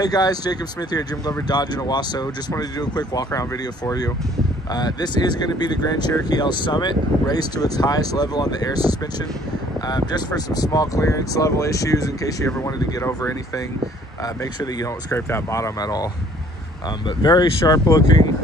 Hey guys, Jacob Smith here Jim Glover Dodge in Owasso. Just wanted to do a quick walk around video for you. Uh, this is going to be the Grand Cherokee L Summit, raised to its highest level on the air suspension. Um, just for some small clearance level issues in case you ever wanted to get over anything. Uh, make sure that you don't scrape that bottom at all. Um, but very sharp looking.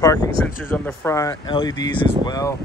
Parking sensors on the front, LEDs as well.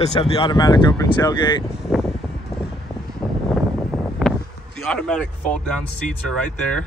Does have the automatic open tailgate. The automatic fold down seats are right there.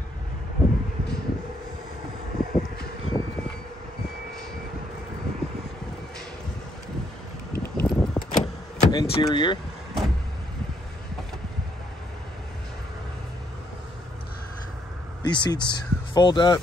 Interior. These seats fold up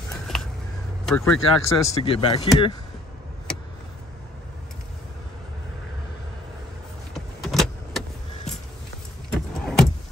for quick access to get back here.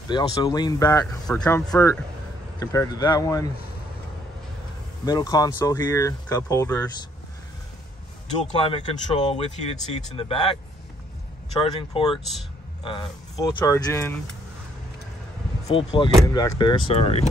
They also lean back for comfort compared to that one. Middle console here, cup holders, dual climate control with heated seats in the back, charging ports, uh, full charge in, full plug in back there, sorry.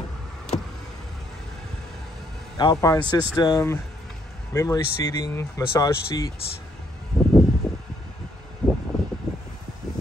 Alpine system, memory seating, massage seats,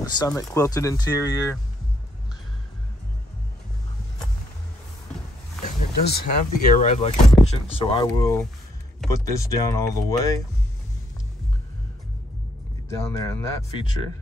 Summit quilted interior, does have the air ride like I mentioned, so I will put this down all the way. Down there in that feature.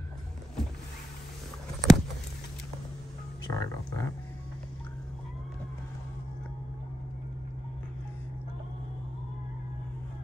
Sorry about that.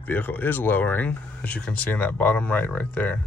Vehicle is lowering, as you can see in that bottom right right there.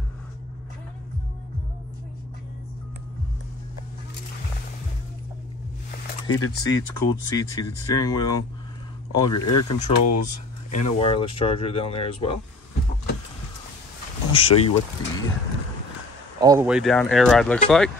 Heated seats, cooled seats, heated steering wheel, all of your air controls, and a wireless charger down there as well. I'll show you what the all the way down air ride looks like.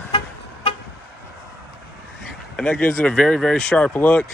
And that gives it a very, very sharp look.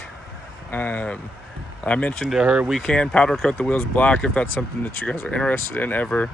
Um, I mentioned to her we can powder coat the wheels black if that's something that you guys are interested in ever.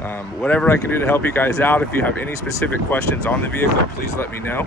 Um, whatever I can do to help you guys out. If you have any specific questions on the vehicle, please let me know.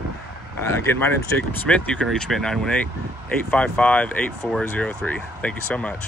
Uh, again, my name is Jacob Smith. You can reach me at 918 855 8403. Thank you so much.